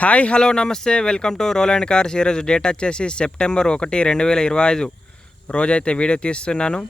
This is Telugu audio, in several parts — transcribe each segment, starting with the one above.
హాయ్ హలో నమస్తే. Welcome to roll and cars. ఈరోజు డేట్ వచ్చేసి సెప్టెంబర్ ఒకటి రెండు వేల ఇరవై ఐదు. రోజైతే వీడియో తీస్తున్నాను.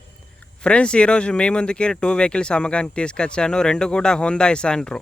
ఫ్రెండ్స్ ఈరోజు మీ ముందుకి టూ వెహికల్స్ అమ్మకానికి తీసుకొచ్చాను. రెండు కూడా హోందా సాంట్రో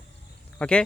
ఓకే?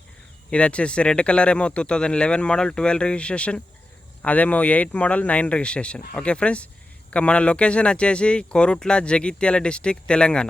ఇది వచ్చేసి రెడ్ కలర్ ఏమో two thousand eleven model twelve registration. అదేమో eight model nine registration. Okay friends? ఇక మన లొకేషన్ వచ్చేసి కోరుట్ల జగిత్యాల డిస్టిక్ తెలంగాణ.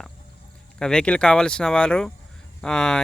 ఇక వెహికల్ కావాల్సిన వారు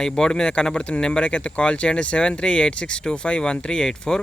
ఈ బోర్డు మీద కనబడుతున్న నెంబర్కి అయితే కాల్ చేయండి. Seven three eight six two five one three eight four.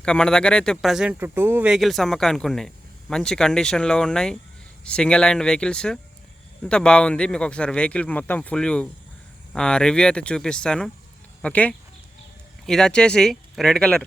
ఇక మన దగ్గర అయితే ప్రజెంట్ టూ వెహికల్స్ అమ్మకానికి ఉన్నాయి. మంచి కండిషన్లో ఉన్నాయి. Single hand vehicles. అంతా బాగుంది. మీకు ఒకసారి వెహికల్ మొత్తం ఫుల్ రివ్యూ అయితే చూపిస్తాను. ఓకే? ఇది వచ్చేసి red colour.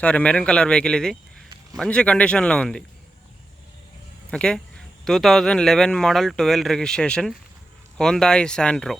Sorry maroon colour vehicle ఇది. మంచి కండిషన్లో ఉంది. Okay? Two thousand eleven model twelve registration. Hyundai Santro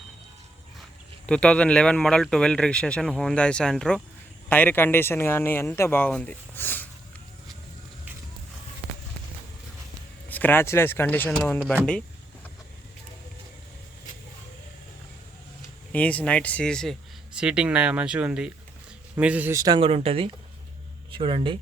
two thousand eleven model twelve registration Hyundai Santro tyre condition కానీ అంతే బాగుంది. స్క్రాచ్లెస్ కండిషన్లో ఉంది బండి. ఈ నైట్ సీసీ సీటింగ్ మంచిగా ఉంది. మ్యూజిక్ సిస్టమ్ కూడా ఉంటుంది. చూడండి.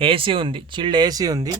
ఏసీ ఉంది. చిల్డ్ ఏసీ ఉంది.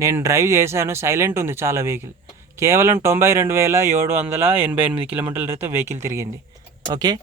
నేను డ్రైవ్ చేశాను. సైలెంట్ ఉంది చాలా వెహికల్ కేవలం తొంభై రెండు వేల ఏడు వందల ఎనభై ఎనిమిది కిలోమీటర్ల వెహికల్ తిరిగింది. ఓకే?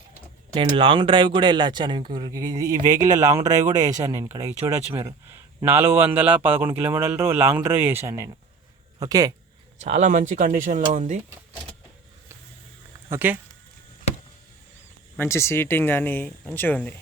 నేను లాంగ్ డ్రైవ్ కూడా వెళ్ళొచ్చాను మీకు. ఇది- ఈ వెహికల్లో లాంగ్ డ్రైవ్ కూడా వేసాను నేను ఇక్కడ. చూడొచ్చు మీరు. నాలుగు వందల పదకొండు కిలోమీటర్లు లాంగ్ డ్రైవ్ చేశాను నేను. ఓకే? చాలా మంచి కండిషన్లో ఉంది. ఓకే? మంచి సీటింగ్ కానీ మంచిగా ఉంది.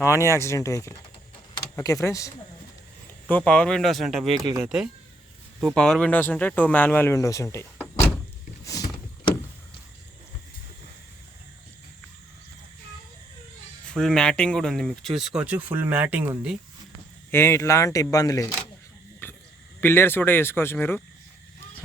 Non accident vehicle. Okay friends? Two power windows ఉంటాయి వెహికల్కి అయితే. టూ పవర్ విండోస్ ఉంటాయి టూ మాన్యువల్ విండోస్ ఉంటాయి. ఫుల్ మ్యాటింగ్ కూడా ఉంది మీకు చూసుకోవచ్చు ఫుల్ మ్యాటింగ్ ఉంది. ఏం ఇట్లాంటి ఇబ్బంది లేదు. పిల్లర్స్ కూడా వేసుకోవచ్చు మీరు.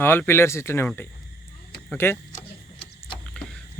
ఆల్ పిల్లర్స్ ఇట్లనే ఉంటాయి. ఓకే?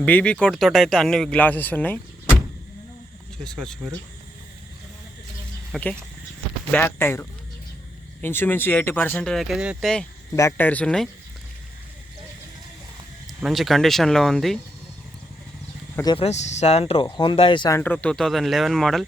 బీబీ కోట్ తోట అయితే అన్ని గ్లాసెస్ ఉన్నాయి. చూసుకోవచ్చు మీరు. ఓకే? Back tyre. ఇంచుమించు ఎయిటీ పర్సెంట్ అయితే బ్యాక్ టైర్స్ ఉన్నాయి. మంచి కండిషన్లో ఉంది. Okay friends Santro Hyundai Santro two thousand eleven model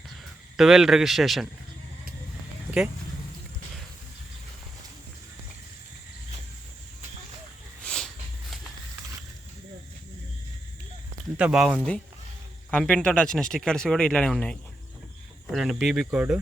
twelve registration okay? అంతా బాగుంది. కంపెనీతో వచ్చిన స్టిక్కర్స్ కూడా ఇట్లానే ఉన్నాయి. చూడండి బీబీ కోడ్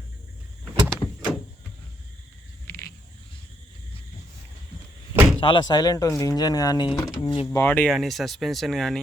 చాలా సైలెంట్ ఉంది ఇంజన్ కానీ బాడీ కానీ సస్పెన్షన్ కానీ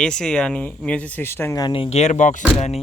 ఏసీ కానీ మ్యూజిక్ సిస్టమ్ కానీ గేర్ బాక్స్ కానీ.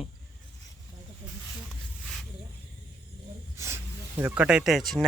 ఇది ఒక్కటైతే చిన్న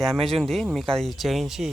డ్యామేజ్ ఉంది. మీకు అది చేయించి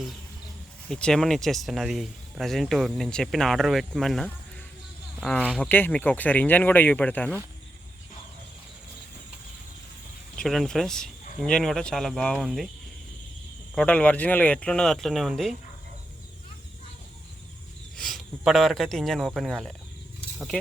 ఇచ్చేయమని ఇచ్చేస్తాను అది ప్రజెంట్ నేను చెప్పిన ఆర్డర్ పెట్టమన్నా. ఓకే మీకు ఒకసారి ఇంజన్ కూడా చూపెడతాను. చూడండి ఫ్రెండ్స్ ఇంజన్ కూడా చాలా బాగుంది. టోటల్ ఒరిజినల్గా ఎట్లున్నది అట్లనే ఉంది. ఇప్పటివరకు అయితే ఇంజన్ ఓపెన్ కాలే. ఓకే?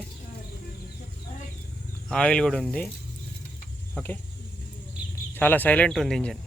ఆయిల్ కూడా ఉంది. ఓకే? చాలా సైలెంట్ ఉంది engine.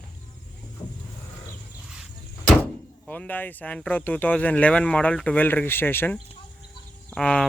Hyundai Santro two thousand eleven model twelve registration.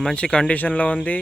మంచి కండిషన్లో ఉంది.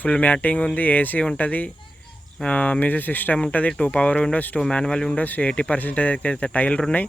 ఫుల్ మ్యాటింగ్ ఉంది. ఏసీ ఉంటుంది. మ్యూజిక్ సిస్టమ్ ఉంటుంది. Two power windows two manual windows eighty percentage అయితే టైర్లు ఉన్నాయి.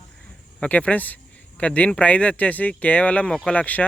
ఓకే ఫ్రెండ్స్ ఇక దీని ప్రైస్ వచ్చేసి కేవలం ఒక లక్ష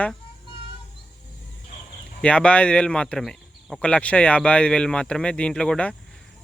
యాభై ఐదు వేలు మాత్రమే. ఒక లక్ష యాభై ఐదు వేలు మాత్రమే దీంట్లో కూడా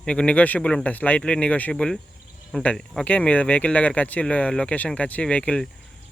మీకు నెగోషియబుల్ ఉంటుంది స్లైట్లీ నెగోషియబుల్ ఉంటుంది. ఓకే మీరు వెహికల్ దగ్గరికి వచ్చి లొకేషన్కి వచ్చి వెహికల్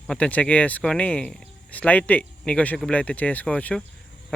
మొత్తం చెక్ చేసుకొని స్లైట్లీ నెగోషియబుల్ అయితే చేసుకోవచ్చు.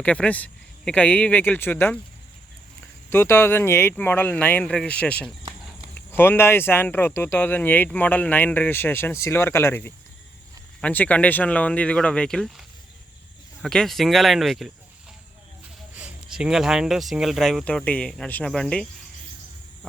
ఓకే ఫ్రెండ్స్ ఇక ఈ వెహికల్ చూద్దాం. Two thousand eight model nine registration Hyundai Santro two thousand eight model nine registration silver colour ఇది. మంచి కండిషన్లో ఉంది ఇది కూడా vehicle okay single hand vehicle single hand single drive తోటి నడిచిన బండి.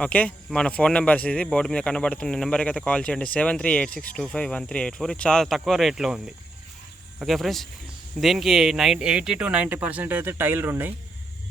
ఓకే మన ఫోన్ నెంబర్స్ ఇది బోర్డు మీద కనబడుతున్న నెంబర్కి అయితే కాల్ చేయండి. Seven three eight six two five one three eight four చాలా తక్కువ రేట్లో ఉంది. ఓకే ఫ్రెండ్స్ దీనికి nine eighty to ninety percent అయితే టైర్లు ఉన్నాయి.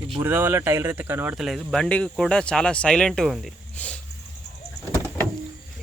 ఈ బురద వల్ల టైర్ అయితే కనబడతలేదు. బండి కూడా చాలా సైలెంట్గా ఉంది.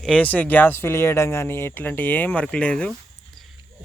ఏసీ గ్యాస్ ఫిల్ చేయడం కానీ ఇట్లాంటి ఏం వర్క్ లేదు.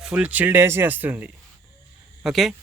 ఫుల్ చిల్డ్ ఏసీ వస్తుంది. ఓకే?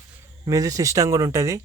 మ్యూజిక్ సిస్టమ్ కూడా ఉంటుంది.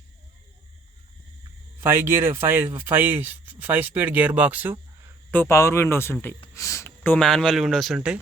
Five gear five five five speed gear box two power windows ఉంటాయి. టూ మాన్యువల్ విండోస్ ఉంటాయి.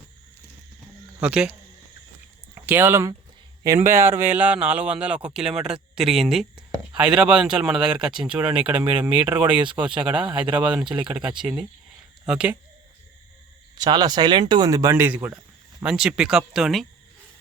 ఓకే? కేవలం ఎనభై ఆరు వేల నాలుగు వందల ఒక కిలోమీటర్ తిరిగింది. హైదరాబాద్ నుంచి మన దగ్గరికి వచ్చింది. చూడండి ఇక్కడ మీరు మీటర్ కూడా చూసుకోవచ్చు అక్కడ. హైదరాబాద్ నుంచి ఇక్కడికి వచ్చింది. ఓకే? చాలా సైలెంట్గా ఉంది బండి ఇది కూడా. మంచి పికప్తోని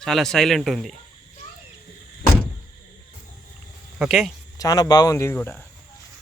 చాలా సైలెంట్ ఉంది. ఓకే? చాలా బాగుంది ఇది కూడా.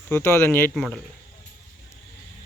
Two thousand eight model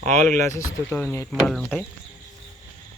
all glasses two thousand eight model ఉంటాయి.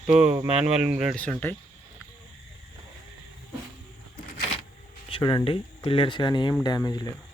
టూ మాన్యువల్ బ్రేడ్స్ ఉంటాయి. చూడండి పిల్లర్స్ కానీ ఏం డ్యామేజ్ లేవు.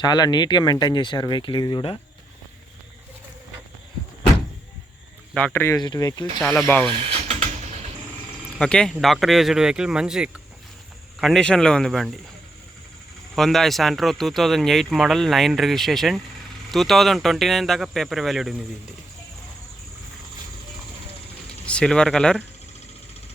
చాలా నీట్గా మెయింటైన్ చేశారు వెహికల్ ఇది కూడా. డాక్టర్ యూజ్డ్ వెహికల్ చాలా బాగుంది. ఓకే డాక్టర్ యూజ్డ్ వెహికల్ మంచి కండిషన్లో ఉంది బండి. Hyundai Santro two thousand eight model nine registration two thousand twenty nine దాకా పేపర్ వ్యాల్యూడ్ ఉంది ఇది సిల్వర్ కలర్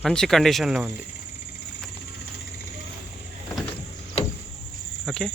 మంచి కండిషన్లో ఉంది. ఓకే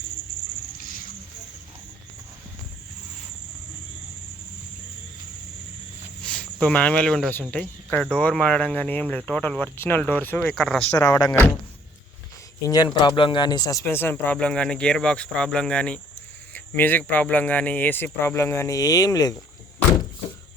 టూ మాన్యువల్ విండోస్ ఉంటాయి. ఇక్కడ డోర్ మారడం కానీ ఏం లేదు. టోటల్ ఒరిజినల్ డోర్స్ ఇక్కడ రస్ట్ రావడం కానీ ఇంజన్ ప్రాబ్లం కానీ సస్పెన్షన్ ప్రాబ్లం కానీ గేర్ బాక్స్ ప్రాబ్లం కానీ మ్యూజిక్ ప్రాబ్లం కానీ ఏసీ ప్రాబ్లం కానీ ఏం లేదు.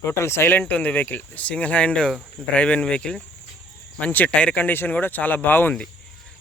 టోటల్ సైలెంట్ ఉంది vehicle. Single hand drive in vehicle. మంచి టైర్ కండిషన్ కూడా చాలా బాగుంది.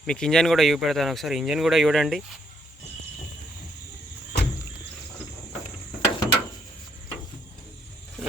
మీకు ఇంజన్ కూడా చూపెడతాను ఒకసారి. ఇంజన్ కూడా చూడండి.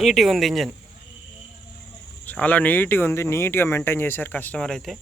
నీట్గా ఉంది ఇంజన్. చాలా నీట్గా ఉంది నీట్గా మెయింటైన్ చేశారు కస్టమర్ అయితే.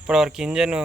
ఇప్పటివరకు ఇంజన్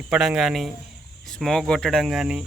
ఇప్పడం కానీ స్మోక్ కొట్టడం కానీ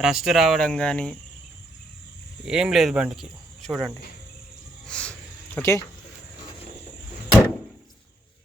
రస్ట్ రావడం కానీ ఏం లేదు బండికి. చూడండి. ఓకే?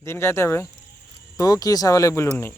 దీనికైతే టూ కీస్ అవైలబుల్ ఉన్నాయి.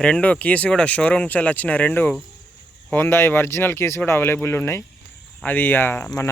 రెండు కీస్ కూడా షోరూమ్ నుంచి వచ్చిన రెండు హోందాయి ఒరిజినల్ కీస్ కూడా అవైలబుల్ ఉన్నాయి. అది మన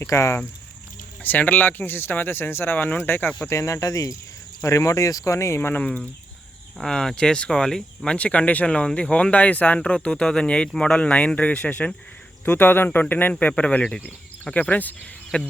ఇక సెంట్రల్ లాకింగ్ సిస్టమ్ అయితే సెన్సర్ అవన్నీ ఉంటాయి. కాకపోతే ఏంటంటే అది రిమోట్ తీసుకొని మనం చేసుకోవాలి. మంచి కండిషన్లో ఉంది. Hyundai Santro two thousand eight model nine registration two thousand twenty nine paper validity okay friends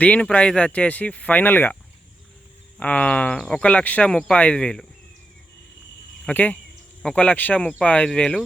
దీని ప్రైస్ వచ్చేసి ఫైనల్గా ఒక లక్ష ముప్పై ఐదు వేలు. ఓకే? ఒక లక్ష ముప్పై ఐదు వేలు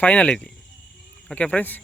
ఫైనల్ ఇది. ఓకే ఫ్రెండ్స్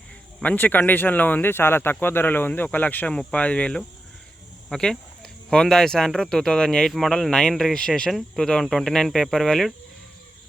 మంచి కండిషన్లో ఉంది. చాలా తక్కువ ధరలో ఉంది. ఒక లక్ష ముప్పై ఐదు వేలు. Okay? Hyundai Santro two thousand eight model nine registration two thousand twenty nine paper valid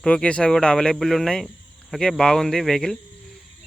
two keys అవి కూడా అవైలబుల్ ఉన్నాయి. ఓకే? బాగుంది వెహికల్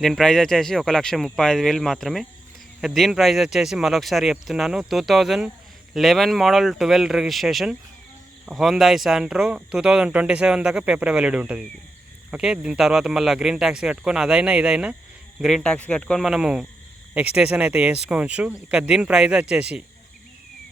దీని ప్రైస్ వచ్చేసి ఒక లక్ష ముప్పై ఐదు వేలు మాత్రమే. దీని ప్రైస్ వచ్చేసి మరొకసారి చెప్తున్నాను. Two thousand eleven model twelve registration Hyundai Santro two thousand twenty seven దాకా పేపర్ వ్యాలిడ్ ఉంటుంది ఇది. ఓకే? దీని తర్వాత మళ్ళీ గ్రీన్ ట్యాక్స్ కట్టుకొని అదైనా ఇదైనా గ్రీన్ ట్యాక్స్ కట్టుకొని మనము ఎక్స్టేషన్ అయితే వేసుకోవచ్చు. ఇక దీని ప్రైస్ వచ్చేసి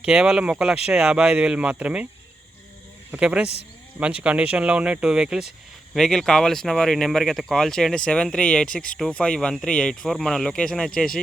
కేవలం ఒక లక్ష యాభై ఐదు వేలు మాత్రమే. ఓకే ఫ్రెండ్స్ మంచి కండిషన్లో ఉన్నాయి. టూ వెహికల్స్ వెహికల్ కావాల్సిన వారు ఈ నెంబర్కి అయితే కాల్ చేయండి. Seven three eight six two five one three eight four మన లొకేషన్ వచ్చేసి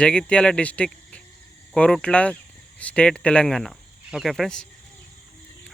Jagtial district Korutla state Telangana. Okay friends?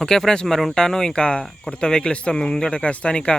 Okay friends మరి ఉంటాను. ఇంకా కొత్త వెహికల్స్తో మీ ముందుకు వస్తాను. ఇంకా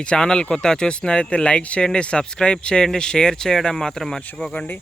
ఈ ఛానల్ కొత్తగా చూస్తున్నారైతే లైక్ చేయండి సబ్స్క్రైబ్ చేయండి షేర్ చేయడం మాత్రం మర్చిపోకండి.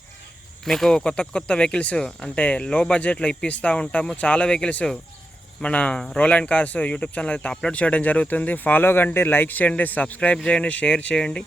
మీకు కొత్త కొత్త వెహికల్స్ అంటే లో బడ్జెట్లో ఇప్పిస్తూ ఉంటాము. చాలా వెహికల్స్ మన roll and cars YouTube channel అయితే అప్లోడ్ చేయడం జరుగుతుంది. ఫాలో కండి లైక్ చేయండి సబ్స్క్రైబ్ చేయండి షేర్ చేయండి.